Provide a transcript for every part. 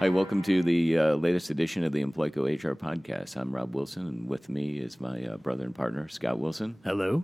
Hi, welcome to the uh, latest edition of the Employco HR podcast. I'm Rob Wilson, and with me is my uh, brother and partner, Scott Wilson, Hello.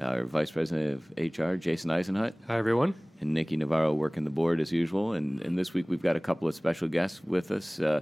our Vice President of HR, Jason Eisenhut, Hi, everyone. and Nikki Navarro working the board as usual. And, and this week we've got a couple of special guests with us uh,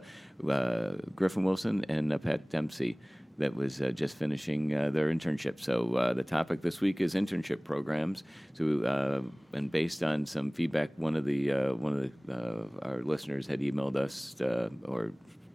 uh, Griffin Wilson and uh, Pat Dempsey, that was uh, just finishing uh, their internship. So uh, the topic this week is internship programs. So, uh, and based on some feedback, one of the uh, one of the, uh, our listeners had emailed us uh, or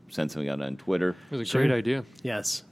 sent something out on Twitter. It was a Sure. great idea. Yes.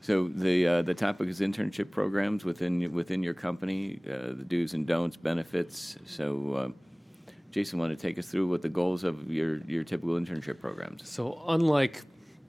So the uh, the topic is internship programs within within your company, uh, the do's and don'ts, benefits. So, uh, Jason, want to take us through what the goals of your your typical internship programs? So, unlike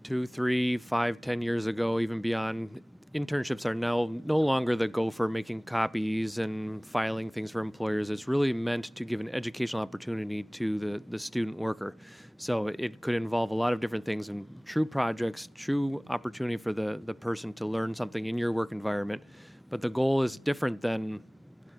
two, three, five, ten years ago, even beyond, internships are now no longer the go for making copies and filing things for employers. It's really meant to give an educational opportunity to the, the student worker. So, it could involve a lot of different things and true projects, true opportunity for the, the person to learn something in your work environment. But the goal is different than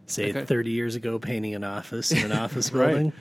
Say Okay. 30 years ago, painting an office in an office Right. building.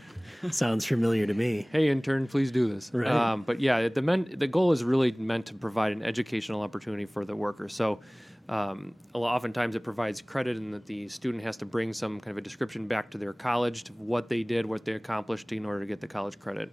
Sounds familiar to me. hey intern please do this Right. um, but yeah the men, the goal is really meant to provide an educational opportunity for the worker so um, oftentimes it provides credit in that the student has to bring some kind of a description back to their college to what they did what they accomplished in order to get the college credit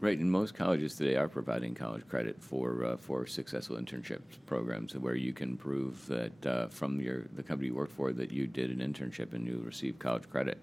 Right, and most colleges today are providing college credit for uh, for successful internship programs, where you can prove that uh, from your the company you work for that you did an internship and you received college credit.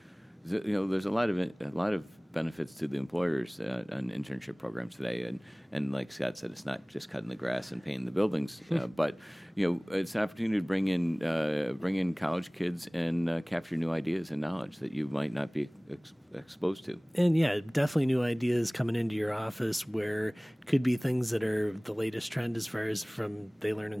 So, you know, there's a lot of a lot of benefits to the employers uh, on internship programs today, and and like Scott said, it's not just cutting the grass and painting the buildings, uh, but you know, it's an opportunity to bring in uh, bring in college kids and uh, capture new ideas and knowledge that you might not be ex- exposed to. And yeah, definitely new ideas coming into your office where it could be things that are the latest trend as far as from they learn in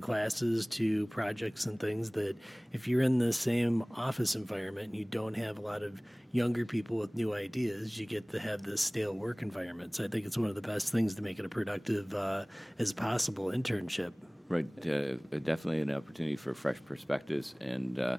classes to projects and things that if you're in the same office environment and you don't have a lot of younger people with new ideas, you get to have this stale work environment. So I think it's one of the best things to make it a productive uh, as possible internship. Right, uh, definitely an opportunity for fresh perspectives, and uh,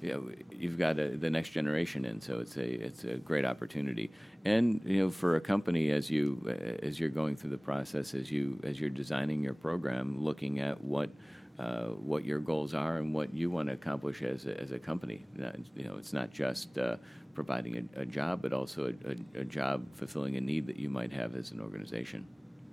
you know, you've got a, the next generation in, so it's a it's a great opportunity. And you know, for a company as you uh, as you're going through the process, as you as you're designing your program, looking at what uh, what your goals are and what you want to accomplish as a, as a company. You know, it's not just uh, providing a, a job, but also a, a job fulfilling a need that you might have as an organization.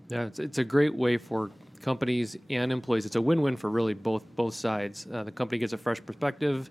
Yeah, it's, it's a great way for companies and employees. It's a win-win for really both both sides. Uh, the company gets a fresh perspective,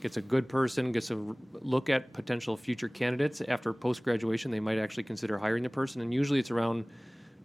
gets a good person, gets a r- look at potential future candidates after post graduation. They might actually consider hiring the person, and usually it's around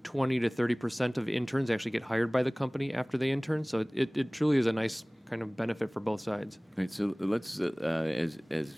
twenty to thirty percent of interns actually get hired by the company after they intern. So it, it, it truly is a nice kind of benefit for both sides. Right. So let's, uh, as as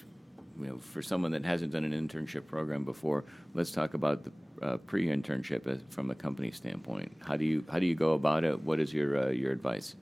you know, for someone that hasn't done an internship program before, let's talk about the uh, pre-internship from a company standpoint. How do you how do you go about it? What is your uh, your advice?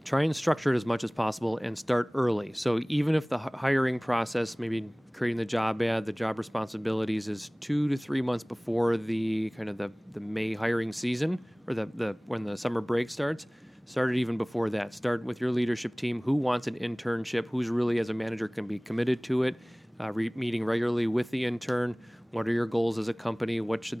try and structure it as much as possible and start early. So even if the hi- hiring process, maybe creating the job ad, the job responsibilities is two to three months before the kind of the, the May hiring season or the, the when the summer break starts, start it even before that. Start with your leadership team. Who wants an internship? Who's really as a manager can be committed to it? Uh, re- meeting regularly with the intern. What are your goals as a company? What should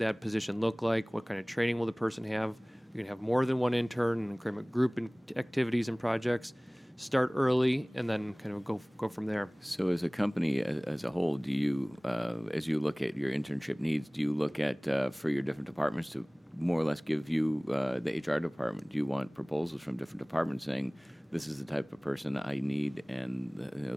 that position look like? What kind of training will the person have? You can have more than one intern and create group in- activities and projects. Start early and then kind of go go from there. So, as a company as, as a whole, do you, uh, as you look at your internship needs, do you look at uh, for your different departments to more or less give you uh, the HR department? Do you want proposals from different departments saying this is the type of person I need and the, you know,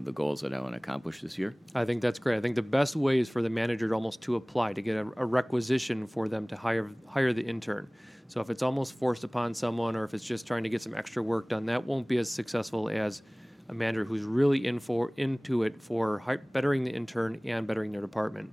the goals that I want to accomplish this year? I think that's great. I think the best way is for the manager to almost to apply to get a, a requisition for them to hire hire the intern. So if it's almost forced upon someone, or if it's just trying to get some extra work done, that won't be as successful as a manager who's really in for into it for hi- bettering the intern and bettering their department.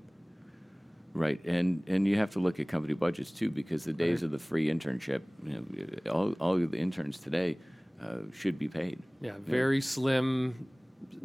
Right, and and you have to look at company budgets too, because the days of the free internship, you know, all all of the interns today uh, should be paid. Yeah, very slim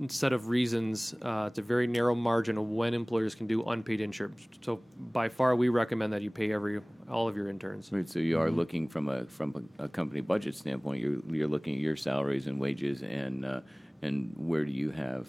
set of reasons. Uh, it's a very narrow margin of when employers can do unpaid internships. So by far, we recommend that you pay every all of your interns. Right, so you are looking from a from a, a company budget standpoint. You're you're looking at your salaries and wages and uh, and where do you have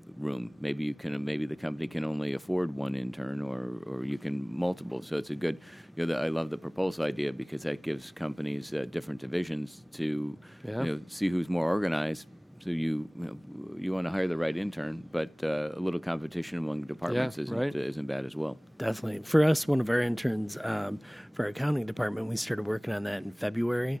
room. Maybe you can maybe the company can only afford one intern, or or you can multiple. So it's a good. You know, the, I love the proposal idea because that gives companies uh, different divisions to Yeah. you know, see who's more organized. So you you, know, you want to hire the right intern, but uh, a little competition among departments isn't right. isn't bad as well. Definitely. For us, one of our interns um, for our accounting department, we started working on that in February.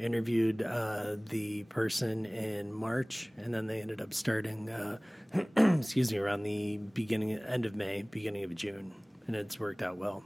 Interviewed uh, the person in March, and then they ended up starting, uh, excuse me, around the beginning, end of May, beginning of June, and it's worked out well.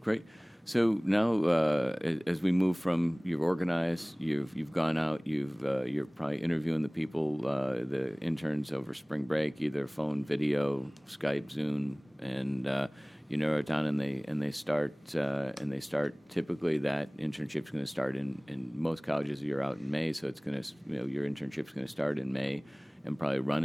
Great. So now, uh, as we move from you're organized, you've you've gone out, you've uh, you're probably interviewing the people, uh, the interns over spring break, either phone, video, Skype, Zoom, and uh, you narrow it down, and they and they start uh, and they start. Typically, that internship's going to start in in most colleges. You're out in May, so it's going to you know your internship's going to start in May, and probably run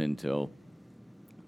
until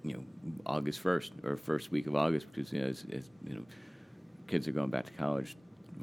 you know August first or first week of August because you know it's, it's, you know kids are going back to college.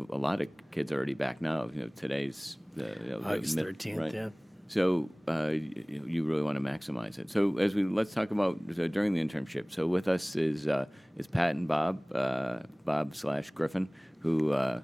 A lot of kids are already back now. You know today's the, you know, August mid- 13th, right? yeah. So uh, you, you really want to maximize it. So as we let's talk about so during the internship. So with us is uh, is Pat and Bob, uh, Bob slash Griffin, who uh,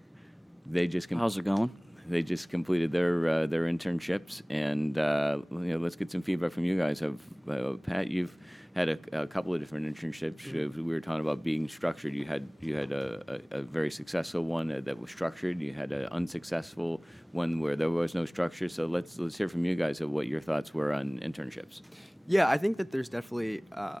they just com- How's it going? they just completed their uh, their internships, and uh, you know, let's get some feedback from you guys. Have uh, Pat, you've had a, a couple of different internships. Uh, We were talking about being structured. You had you had a, a, a very successful one that was structured. You had an unsuccessful one where there was no structure. So let's let's hear from you guys of what your thoughts were on internships. Yeah, I think that there's definitely uh,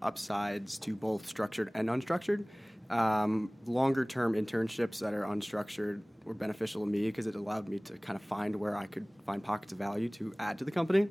upsides to both structured and unstructured. Um, longer term internships that are unstructured were beneficial to me because it allowed me to kind of find where I could find pockets of value to add to the company.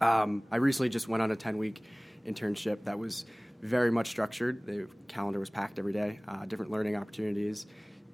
Um, I recently just went on a 10 week internship that was very much structured. The calendar was packed every day, uh, different learning opportunities.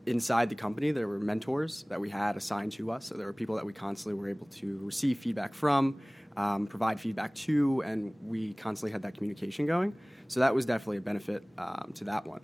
Inside the company, there were mentors that we had assigned to us. So there were people that we constantly were able to receive feedback from, um, provide feedback to, and we constantly had that communication going. So that was definitely a benefit um, to that one.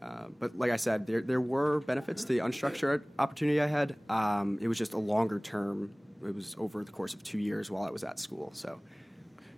Uh, but like I said, there, there were benefits to the unstructured opportunity I had. Um, it was just a longer term. It was over the course of two years while I was at school. So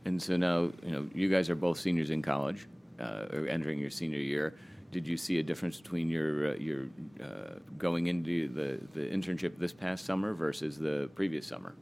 And so now, you know, you guys are both seniors in college, uh, or entering your senior year. Did you see a difference between your uh, your uh, going into the, the internship this past summer versus the previous summer?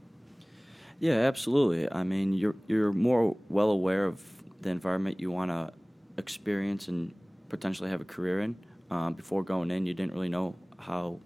Yeah, absolutely. I mean, you're you're more well aware of the environment you want to experience and potentially have a career in. Um, before going in, you didn't really know how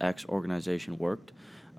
X organization worked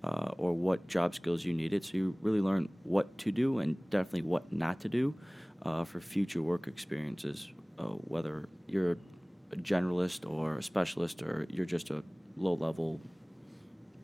uh, or what job skills you needed. So you really learn what to do and definitely what not to do uh, for future work experiences. Uh, whether you're a generalist or a specialist or you're just a low level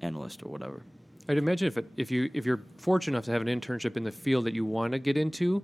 analyst or whatever. I'd imagine if it, if you if you're fortunate enough to have an internship in the field that you want to get into,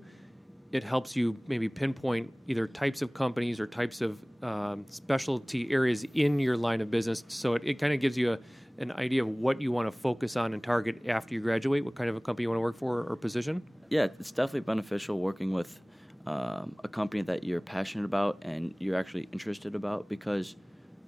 it helps you maybe pinpoint either types of companies or types of um, specialty areas in your line of business. So it, it kind of gives you a, an idea of what you want to focus on and target after you graduate, what kind of a company you want to work for or position. yeah, it's definitely beneficial working with um, a company that you're passionate about and you're actually interested about because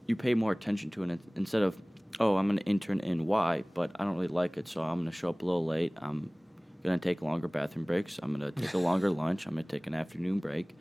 you pay more attention to it instead of oh I'm an intern in Y but I don't really like it so I'm going to show up a little late. I'm going to take longer bathroom breaks. I'm going to take a longer lunch. I'm going to take an afternoon break.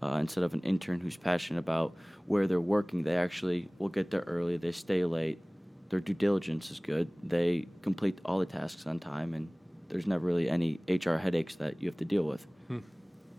Uh, instead of an intern who's passionate about where they're working they actually will get there early they stay late their due diligence is good they complete all the tasks on time and there's never really any HR headaches that you have to deal with.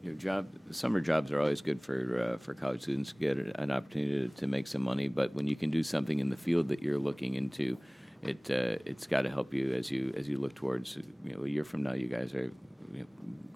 You know, job summer jobs are always good for uh, for college students to get an opportunity to, to make some money. But when you can do something in the field that you're looking into, it uh, it's got to help you as you as you look towards you know a year from now. You guys are you know,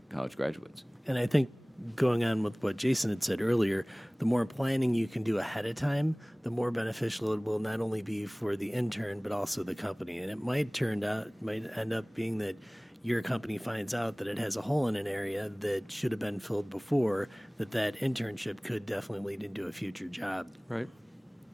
college graduates. And I think going on with what Jason had said earlier, the more planning you can do ahead of time, the more beneficial it will not only be for the intern but also the company. And it might turn out might end up being that your company finds out that it has a hole in an area that should have been filled before, that that internship could definitely lead into a future job. Right.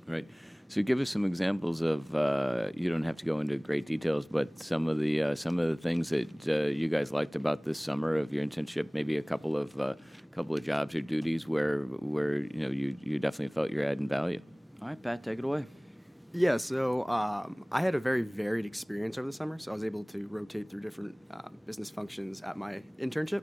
Right. So give us some examples of. Uh, you don't have to go into great details, but some of the uh, some of the things that uh, you guys liked about this summer of your internship. Maybe a couple of uh, couple of jobs or duties where where you know you you definitely felt you're adding value. All right, Pat, take it away. Yeah, so um, I had a very varied experience over the summer, so I was able to rotate through different uh, business functions at my internship.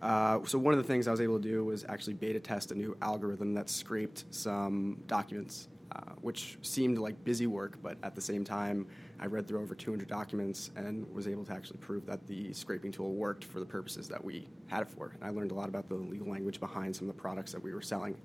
Uh, so one of the things I was able to do was actually beta test a new algorithm that scraped some documents, uh, which seemed like busy work, but at the same time, I read through over 200 documents and was able to actually prove that the scraping tool worked for the purposes that we had it for. And I learned a lot about the legal language behind some of the products that we were selling.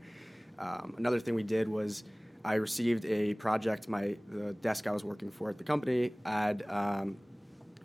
Um, another thing we did was I received a project. My the desk I was working for at the company had um,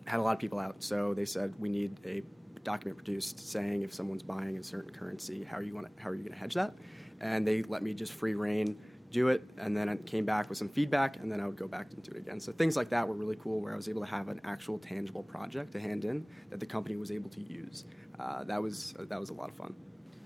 had a lot of people out, so they said we need a document produced saying if someone's buying a certain currency, how are you want how are you going to hedge that? And they let me just free reign do it, and then I came back with some feedback, and then I would go back and do it again. So things like that were really cool, where I was able to have an actual tangible project to hand in that the company was able to use. Uh, that was that was a lot of fun.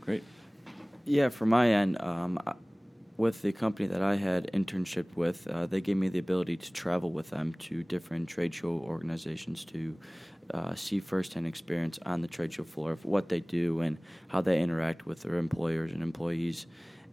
Great. Yeah, from my end, um, with the company that I had internship with, uh, they gave me the ability to travel with them to different trade show organizations to uh, see firsthand experience on the trade show floor of what they do and how they interact with their employers and employees.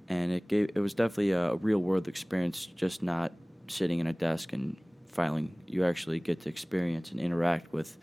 And it gave it was definitely a real world experience, just not sitting in a desk and filing. You actually get to experience and interact with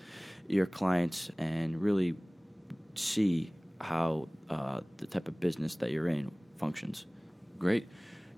your clients and really see how uh, the type of business that you're in functions. Great.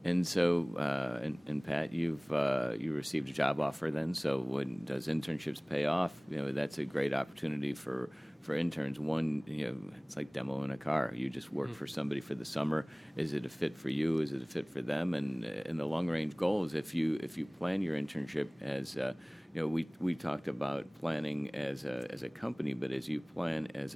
And so, uh, and, and, Pat, you've uh, you received a job offer then. So, when does internships pay off? You know, that's a great opportunity for for interns. One, you know, it's like demoing a car. You just work mm-hmm. for somebody for the summer. Is it a fit for you? Is it a fit for them? And in the long range goals, if you if you plan your internship as uh, you know, we we talked about planning as a as a company, but as you plan as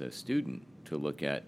a student to look at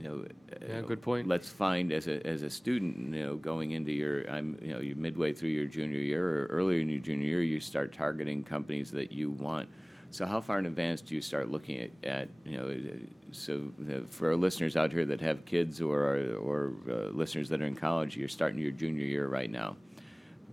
you know, yeah, good point. Let's find as a as a student, you know, going into your I'm you know you're midway through your junior year or earlier in your junior year, you start targeting companies that you want. So how far in advance do you start looking at, at you know? So for our listeners out here that have kids or or uh, listeners that are in college, you're starting your junior year right now.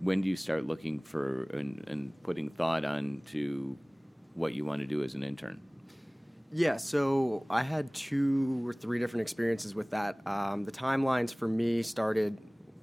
When do you start looking for and, and putting thought on to what you want to do as an intern? Yeah, so I had two or three different experiences with that. Um, the timelines for me started,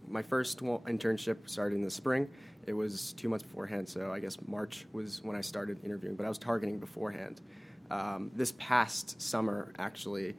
my first internship started in the spring. It was two months beforehand, so I guess March was when I started interviewing, but I was targeting beforehand. Um, this past summer, actually,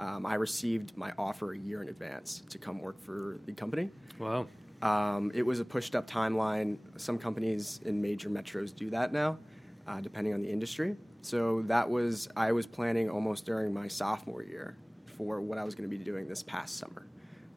um, I received my offer a year in advance to come work for the company. Wow. Um, it was a pushed up timeline. Some companies in major metros do that now, uh, depending on the industry. So that was I was planning almost during my sophomore year for what I was going to be doing this past summer.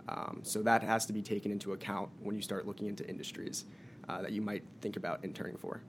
Um, so that has to be taken into account when you start looking into industries uh, that you might think about interning for.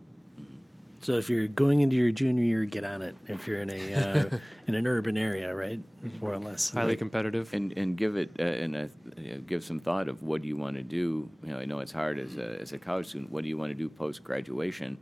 So if you're going into your junior year, get on it. If you're in a uh, in an urban area, right, more or less, highly competitive, and and give it uh, and uh, you know, give some thought of what do you want to do. You know, I know it's hard as a as a college student. What do you want to do post graduation?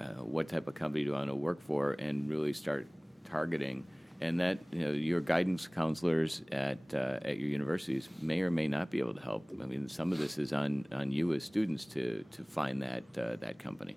uh, what type of company do I want to work for, and really start targeting. And that you know, your guidance counselors at uh, at your universities may or may not be able to help. I mean, some of this is on, on you as students to to find that uh, that company.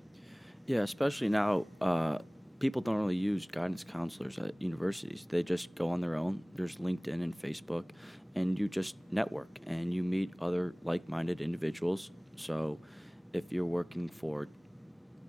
Yeah, especially now, uh, people don't really use guidance counselors at universities. They just go on their own. There's LinkedIn and Facebook, and you just network and you meet other like-minded individuals. So, if you're working for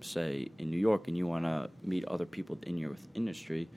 say in New York and you want to meet other people in your industry,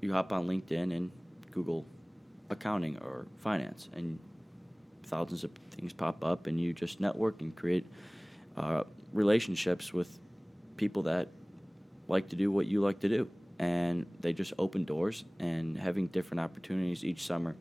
you hop on LinkedIn and Google accounting or finance, and thousands of things pop up, and you just network and create uh, relationships with people that like to do what you like to do, and they just open doors and having different opportunities each summer,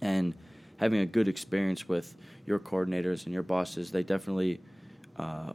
and having a good experience with your coordinators and your bosses. They definitely uh,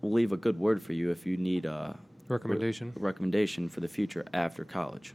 we'll leave a good word for you if you need a recommendation re- recommendation for the future after college.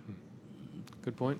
Good point.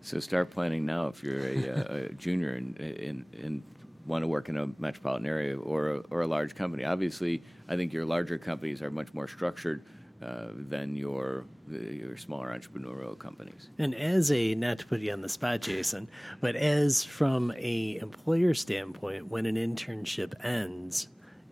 So start planning now if you're a, uh, a junior and, and, and want to work in a metropolitan area or a, or a large company. Obviously, I think your larger companies are much more structured uh, than your your smaller entrepreneurial companies. And as a not to put you on the spot, Jason, but as from a employer standpoint, when an internship ends,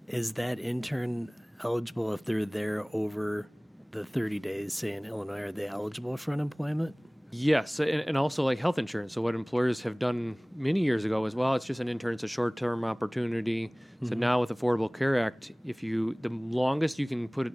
is that intern eligible if they're there over the 30 days, say in Illinois? Are they eligible for unemployment? Yes, and, and, also like health insurance. So what employers have done many years ago is, well, it's just an intern; it's a short-term opportunity. Mm-hmm. So now with Affordable Care Act, if you the longest you can put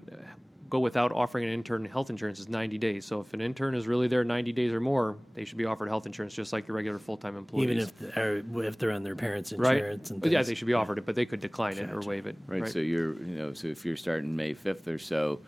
go without offering an intern health insurance is 90 days. So if an intern is really there 90 days or more, they should be offered health insurance just like your regular full time employees. Even if or if they're on their parents' right? insurance and But yeah, they should be offered it, but they could decline it or waive it. Right, So you're, you know, so if you're starting May fifth or so,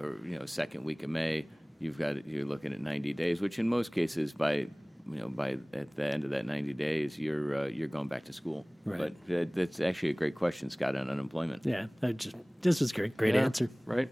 or you know, second week of May, you've got you're looking at 90 days, which in most cases, by you know, by at the end of that 90 days, you're uh, you're going back to school. Right. But uh, that's actually a great question, Scott, on unemployment. yeah, I just this was great. Great Yeah, answer. Right.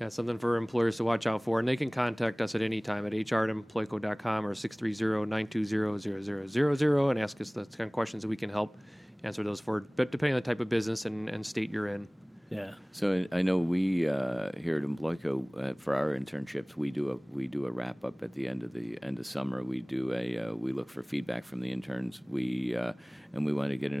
Yeah, something for employers to watch out for. And they can contact us at any time at hr or 630-920-0000 and ask us the kind of questions that we can help answer those for, but depending on the type of business and, and state you're in. Yeah. So I know we uh, here at Employco uh, for our internships we do a we do a wrap up at the end of the end of summer. We do a uh, we look for feedback from the interns. We uh, and we want to get an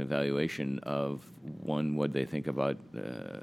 evaluation of one what they think about uh,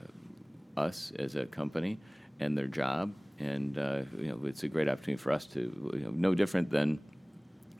us as a company and their job. And uh, you know it's a great opportunity for us to you know no different than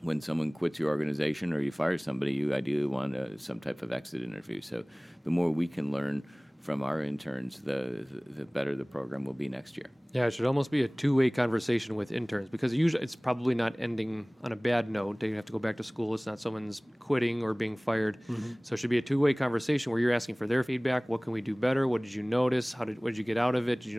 when someone quits your organization or you fire somebody, you ideally want uh some type of exit interview. So the more we can learn from our interns, the the better the program will be next year. Yeah, it should almost be a two-way conversation with interns because usually it's probably not ending on a bad note. They have to go back to school. It's not someone's quitting or being fired. Mm-hmm. So it should be a two-way conversation where you're asking for their feedback. What can we do better? What did you notice? How did what did you get out of it? Did you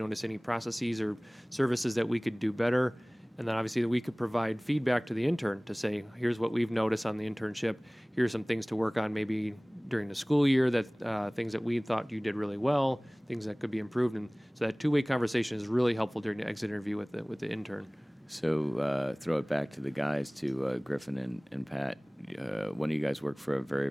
notice any processes or services that we could do better? And then obviously we could provide feedback to the intern to say, here's what we've noticed on the internship. Here's some things to work on maybe during the school year that uh, things that we thought you did really well, things that could be improved. And so that two-way conversation is really helpful during the exit interview with the with the intern. So uh, throw it back to the guys, to uh, Griffin and, and Pat. Uh, one of you guys worked for a very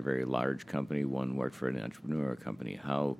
very large company. One worked for an entrepreneurial company. How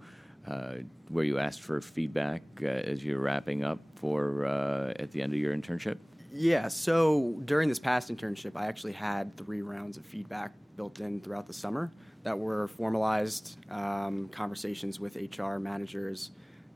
uh, were you asked for feedback uh, as you're wrapping up for uh, at the end of your internship? Yeah, so during this past internship, I actually had three rounds of feedback built in throughout the summer that were formalized um, conversations with HR managers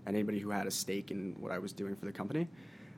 and anybody who had a stake in what I was doing for the company,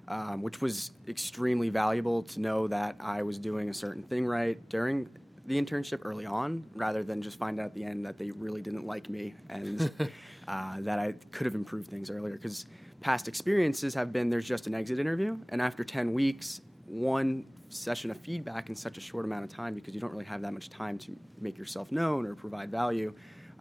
um, which was extremely valuable to know that I was doing a certain thing right during the internship early on, rather than just find out at the end that they really didn't like me and uh, that I could have improved things earlier. Because past experiences have been there's just an exit interview, and after 10 weeks, one session of feedback in such a short amount of time because you don't really have that much time to make yourself known or provide value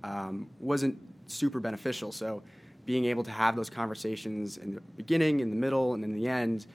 um, wasn't super beneficial. So, being able to have those conversations in the beginning, in the middle, and in the end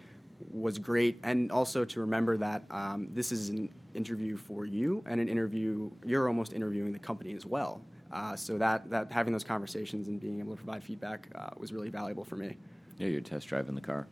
was great. And also to remember that um, this is an interview for you and an interview, you're almost interviewing the company as well. Uh, so, that, that having those conversations and being able to provide feedback uh, was really valuable for me. Yeah, you're test driving the car.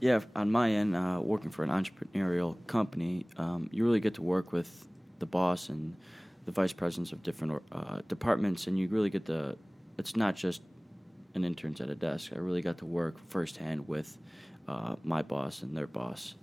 Yeah, on my end, uh, working for an entrepreneurial company, um, you really get to work with the boss and the vice presidents of different uh, departments, and you really get to. It's not just an intern's at a desk. I really got to work firsthand with uh, my boss and their boss,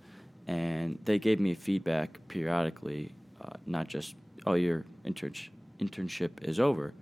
and they gave me feedback periodically, uh, not just "Oh, your internship internship is over."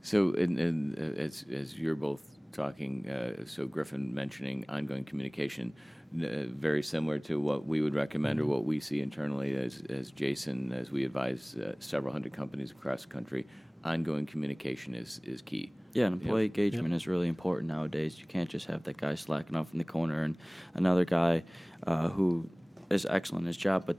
So, uh, as as you're both talking, uh, so Griffin mentioning ongoing communication, very similar to what we would recommend or what we see internally as as Jason, as we advise uh, several hundred companies across the country. Ongoing communication is is key. Yeah, and employee engagement is really important nowadays. You can't just have that guy slacking off in the corner and another guy uh, who is excellent in his job, but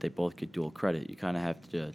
they both get dual credit. You kind of have to,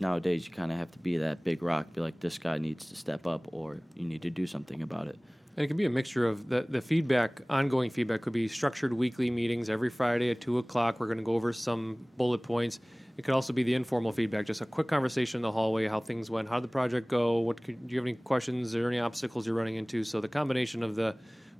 nowadays, you kind of have to be that big rock, be like, this guy needs to step up or you need to do something about it. And it can be a mixture of the, the feedback, ongoing feedback could be structured weekly meetings every Friday at 2 o'clock. We're going to go over some bullet points. It could also be the informal feedback, just a quick conversation in the hallway, how things went, how did the project go, what could, do you have any questions, are there any obstacles you're running into? So the combination of the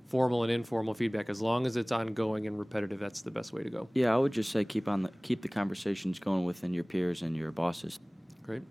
formal and informal feedback, as long as it's ongoing and repetitive, that's the best way to go. Yeah, I would just say keep on the, keep the conversations going within your peers and your bosses. Great.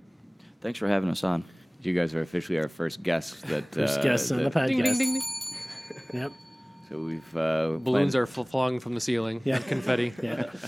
Thanks for having us on. You guys are officially our first guests. That First uh, guest on the that- podcast. Ding, ding, ding, ding. Yep. So we've uh, Balloons planned- are fl- falling from the ceiling. Yeah. Confetti. Yeah.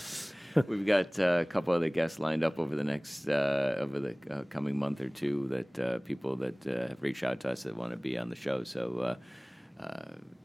We've got uh, a couple other guests lined up over the next uh, over the uh, coming month or two. That uh, people that uh, have reached out to us that want to be on the show. So, uh, uh,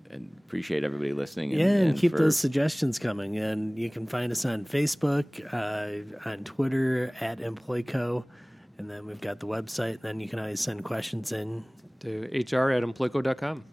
and appreciate everybody listening. Yeah, and, keep for- those suggestions coming. And you can find us on Facebook, uh, on Twitter at Employco, and then we've got the website. And then you can always send questions in. To hr at employco.com.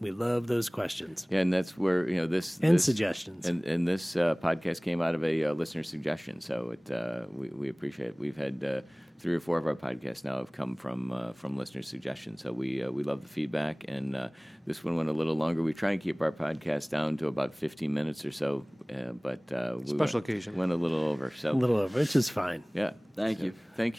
We love those questions Yeah, and that's where you know this and this- suggestions. And, and this uh, podcast came out of a uh, listener suggestion, so it, uh, we, we appreciate it. We've had uh, three or four of our podcasts now have come from uh, from listener suggestions, so we uh, we love the feedback. And uh, this one went a little longer. We try and keep our podcast down to about 15 minutes or so, uh, but uh, we Special went, occasion. went a little over. So a little over, which is fine. yeah, Thank So you. Thank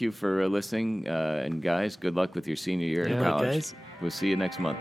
you for uh, listening, uh, and guys, good luck with your senior year Yeah. in college. guys. We'll see you next month.